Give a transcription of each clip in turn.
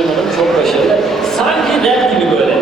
duymadım. Çok başarılı. Sanki rap gibi böyle.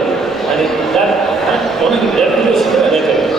Hani rap, ha? onun gibi rap biliyorsun değil mi? Ne demek?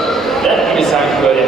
Rap gibi sanki böyle.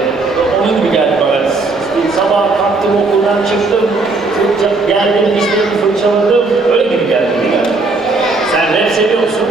Onun gibi geldi bana. İşte sabah kalktım okuldan çıktım. Fırça, geldim dişlerimi fırçaladım. Öyle gibi geldi değil mi? Sen rap seviyor musun?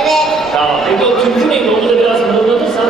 Evet. Tamam. Peki o türkü neydi? Onu da biraz mırıldanırsan.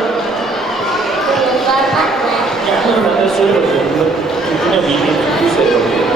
Kullanmak mı? Ya de söyle. Türkü ne bildiğin türküyü söyle bakayım.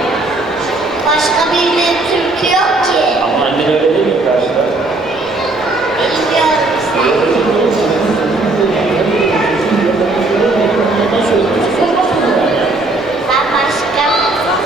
Başka bir türkü yok ki. Ama annen öyle değil mi karşıda? Bilmiyorum. Ben başka,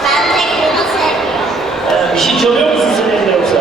ben tek bunu sevmiyorum. Ee, bir şey çalıyor musun sen evde yoksa?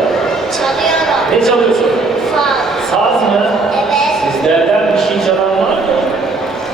Çalıyorum. Ne çalıyorsun? Fal. Saz mı? Evet. Sizlerden bir şey çalan var mı?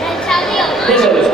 Ben çalıyorum. Ne çalıyorsun?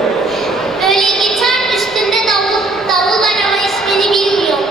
Böyle gitar üstünde davul, davul var ama ismini bilmiyorum.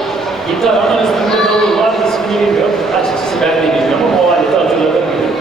Gitar ama üstünde davul var, ismini bilmiyorum. Açıkçası ben de bilmiyorum ama o aleti hatırladım biliyorum.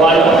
Var mı?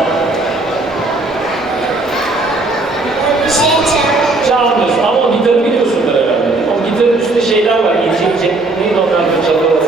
Böyle bir şey çalıyorum. Çalmıyorsun ama o gitarı biliyorsundur herhalde. O gitarın üstünde şeyler var, ince ince. Neydi onlar da çalıyorlar?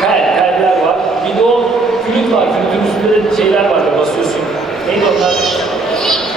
Tel, teller var. Bir de o flüt var, flütün üstünde de şeyler var da basıyorsun. Neydi onlar?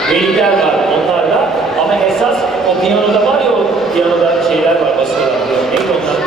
Delikler var onlarla. Ama esas o piyanoda var ya o piyanoda şeyler var basıyorlar. diyor. Neydi onlar?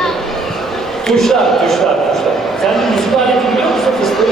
Tuşlar, tuşlar, tuşlar. Sen müzik aleti biliyor musun fıstık?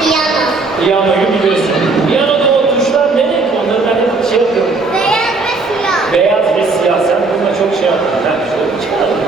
Piyano. Piyanoyu biliyorsun. Piyanoda o tuşlar ne renk? Onları ben hep şey yapıyorum. Beyaz ve siyah. Beyaz ve siyah. Sen bununla çok şey yaptın. Ha, şöyle çıkaralım.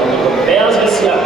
Beyaz ve siyah.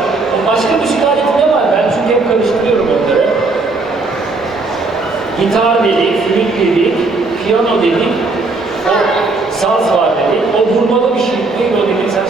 Başka müzik aleti ne var? Ben çünkü hep karıştırıyorum onları. Gitar dedik, flüt dedik, piyano dedik, saz var dedik, o vurmalı bir şey değil o dedik sen.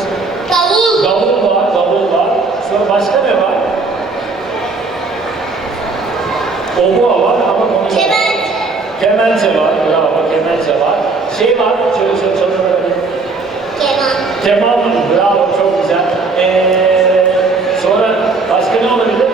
Davul. Davul var, davul var. Sonra başka ne var? Oboa var ama onu... Kemençe. Kemençe var, bravo kemençe var. Şey var, şöyle şöyle çalıyorlar. Keman. Kemal bravo çok güzel. Ee, sonra başka ne olabilir?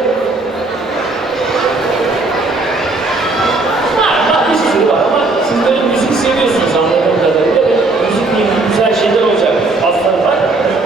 Var, var bir sürü var ama siz böyle müzik seviyorsunuz anladığım kadarıyla ve müzikle ilgili güzel şeyler olacak. Aslında bak,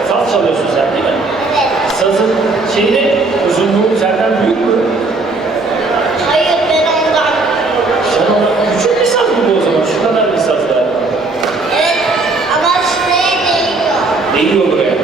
saz çalıyorsun sen değil mi? Evet. Şeyini, uzunluğu senden büyük mü? Hayır ben ondan. Sen ona küçük bir saz bu o zaman? Şu kadar bir saz var. Evet ama şuraya değiyor. Değiyor buraya.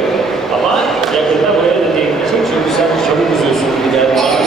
Ama yakında buraya da değmeyecek çünkü sen çabuk uzuyorsun gibi geldi bana.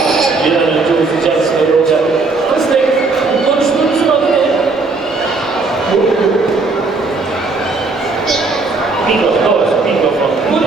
Bir an önce uzayacaksın öyle olacak. Fıstık, bu konuştuğumuzun adı ne? Bu, bu. Mikrofon, doğru, mikrofon. Bu ne?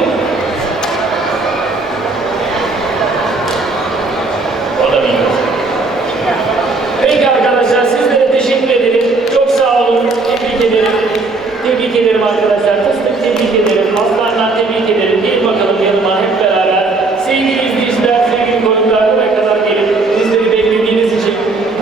O da mikrofon. Peki arkadaşlar sizlere teşekkür ederim. Çok sağ olun. Tebrik ederim. Tebrik ederim arkadaşlar. Fıstık tebrik ederim. Aslanlar tebrik ederim. Gelin bakalım yanıma hep beraber. Sevgili izleyiciler, sevgili konuklar buraya kadar gelip bizleri beklediğiniz için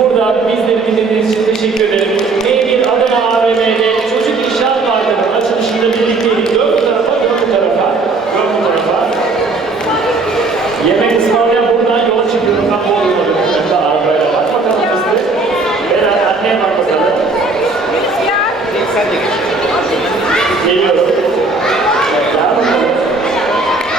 burada bizleri dinlediğiniz için teşekkür ederim.